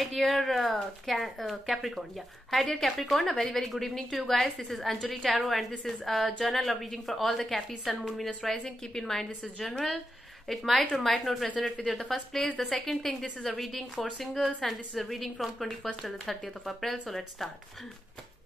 Hi, dear uh, Ca- uh, Capricorn. Yeah. Hi, dear Capricorn. A very, very good evening to you guys. This is Anjalli Tarot, and this is a journal of reading for all the Capis, Sun, Moon, Venus, Rising. Keep in mind, this is general. It might or might not resonate with you the first place. The second thing, this is a reading for singles, and this is a reading from 21st till the 30th of April. So let's start.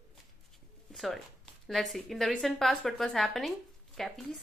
Sorry. Let's see. In the recent past, what was happening? Capis.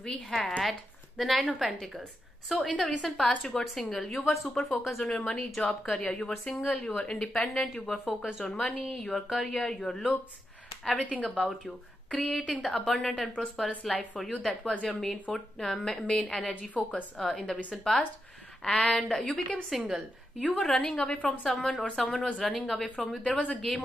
we had the nine of pentacles. So in the recent past you got single. You were super focused on your money job career. You were single you were independent you were focused on money your career your looks everything about you. Creating the abundant and prosperous life for you that was your main fo- uh, ma- main energy focus uh, in the recent past and you became single. You were running away from someone or someone was running away from you. There was a game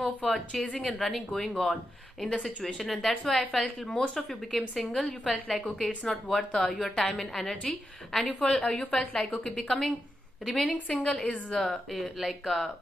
of uh, chasing and running going on in the situation. And that's why i felt most of you became single. You felt like okay it's not worth uh, your time and energy. And you felt uh, you felt like okay becoming remaining single is uh, eh, like uh,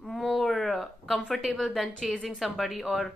more uh, comfortable than chasing somebody or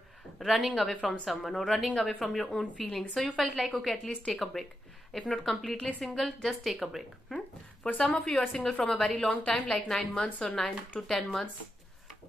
running away from someone or running away from your own feelings. So you felt like okay at least take a break. If not completely single just take a break. Hmm? For some of you you are single from a very long time like 9 months or 9 to 10 months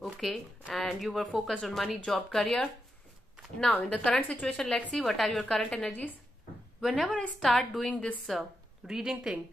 okay? And you were focused on money job career. Now in the current situation let's see what are your current energies. Whenever i start doing this uh, reading thing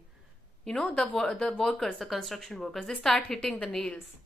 you know the the workers the construction workers they start hitting the nails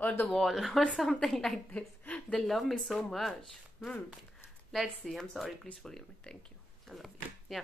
or the wall or something like this. They love me so much. Hmm. let's see. I'm sorry. Please forgive me. Thank you. I love you. Yeah.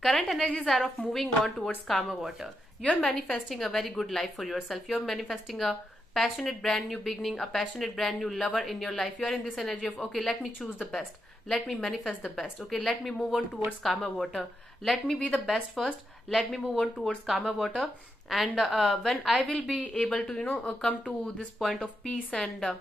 Current energies are of moving on towards calmer water you're manifesting a very good life for yourself. You're manifesting a passionate brand new beginning a passionate brand new lover in your life. You're in this energy of okay let me choose the best. Let me manifest the best. Okay let me move on towards karma water. Let me be the best first. Let me move on towards karma water. And uh, when i will be able to you know uh, come to this point of peace and uh,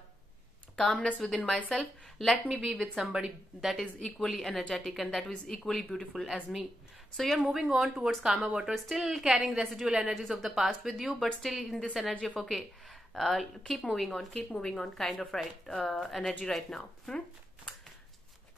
calmness within myself let me be with somebody that is equally energetic and that is equally beautiful as me. So you're moving on towards karma water still carrying residual energies of the past with you but still in this energy of okay uh, keep moving on keep moving on kind of right uh, energy right now. Hmm?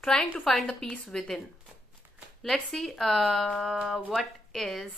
trying to find the peace within. Let's see uh, what is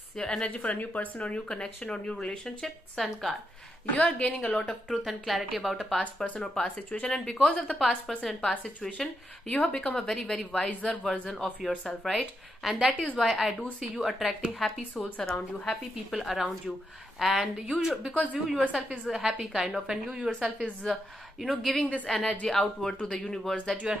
your energy for a new person or new connection or new relationship sun card. You are gaining a lot of truth and clarity about a past person or past situation and because of the past person and past situation you have become a very very wiser version of yourself right? And that is why i do see you attracting happy souls around you happy people around you. And you because you yourself is a happy kind of and you yourself is uh, you know giving this energy outward to the universe that you are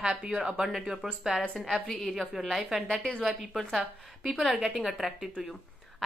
happy you are abundant you are prosperous in every area of your life and that is why people are people are getting attracted to you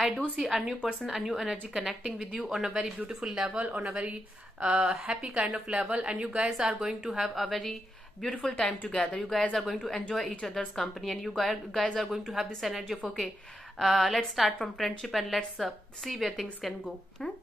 I do see a new person, a new energy connecting with you on a very beautiful level, on a very uh, happy kind of level, and you guys are going to have a very beautiful time together. You guys are going to enjoy each other's company, and you guys are going to have this energy of okay, uh, let's start from friendship and let's uh, see where things can go. Hmm?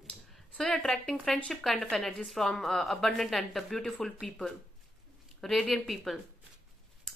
So you're attracting friendship kind of energies from uh, abundant and beautiful people, radiant people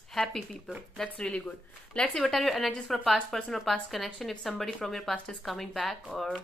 happy people. That's really good. Let's see what are your energies for a past person or past connection? If somebody from your past is coming back or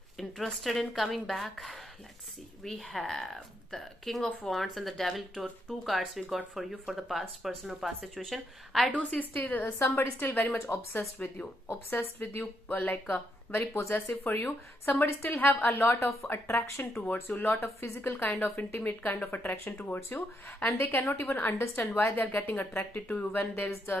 interested in coming back let's see. We have the king of wands and the devil two cards we got for you for the past person or past situation. I do see still somebody still very much obsessed with you. Obsessed with you uh, like uh, very possessive for you. Somebody still have a lot of attraction towards you lot of physical kind of intimate kind of attraction towards you and they cannot even understand why they are getting attracted to you when there is uh,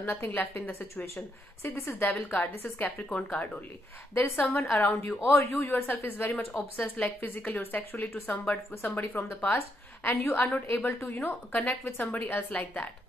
nothing left in the situation. See this is devil card this is capricorn card only. There is someone around you or you yourself is very much obsessed like physically or sexually to somebody somebody from the past and you are not able to you know connect with somebody else like that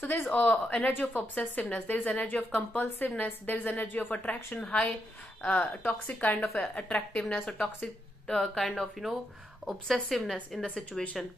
so there is uh, energy of obsessiveness there is energy of compulsiveness there is energy of attraction high uh, toxic kind of uh, attractiveness or toxic uh, kind of you know obsessiveness in the situation.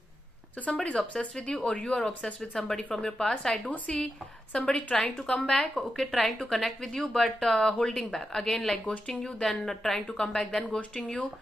So somebody is obsessed with you or you are obsessed with somebody from your past i do see somebody trying to come back okay trying to connect with you but uh, holding back. Again like ghosting you then trying to come back then ghosting you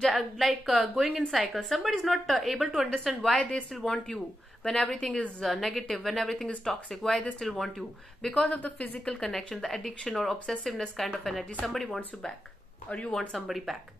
like uh, going in cycles. Somebody is not uh, able to understand why they still want you when everything is uh, negative when everything is toxic why they still want you. Because of the physical connection the addiction or obsessiveness kind of energy somebody wants you back or you want somebody back.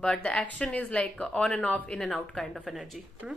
But the action is like on and off in and out kind of energy. Hmm?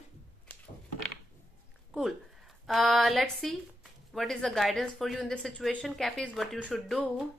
cool. Uh, let's see what is the guidance for you in this situation. Cappies what you should do.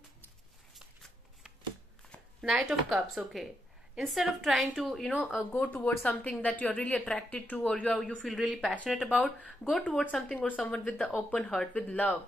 Knight of cups okay instead of trying to you know uh, go towards something that you're really attracted to or you are, you feel really passionate about go towards something or someone with the open heart with love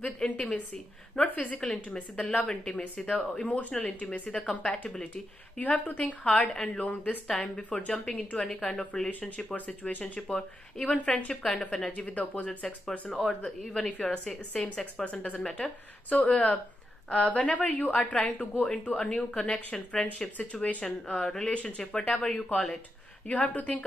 with intimacy. Not physical intimacy the love intimacy the emotional intimacy the compatibility. You have to think hard and long this time before jumping into any kind of relationship or situationship or even friendship kind of energy with the opposite sex person or the, even if you're a sa- same sex person doesn't matter. So uh, uh, whenever you are trying to go into a new connection friendship situation uh, relationship whatever you call it you have to think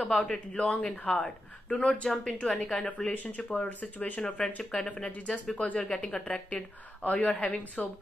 about it long and hard. Do not jump into any kind of relationship or situation or friendship kind of energy just because you're getting attracted or you're having so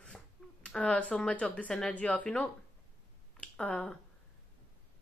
uh, so much of this energy of you know uh,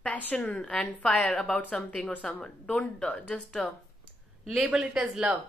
passion and fire about something or someone. Don't uh, just uh, label it as love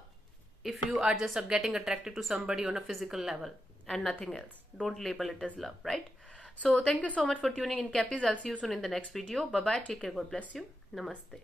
if you are just uh, getting attracted to somebody on a physical level and nothing else. Don't label it as love right? So thank you so much for tuning in cappies. I'll see you soon in the next video. Bye bye take care. God bless you. Namaste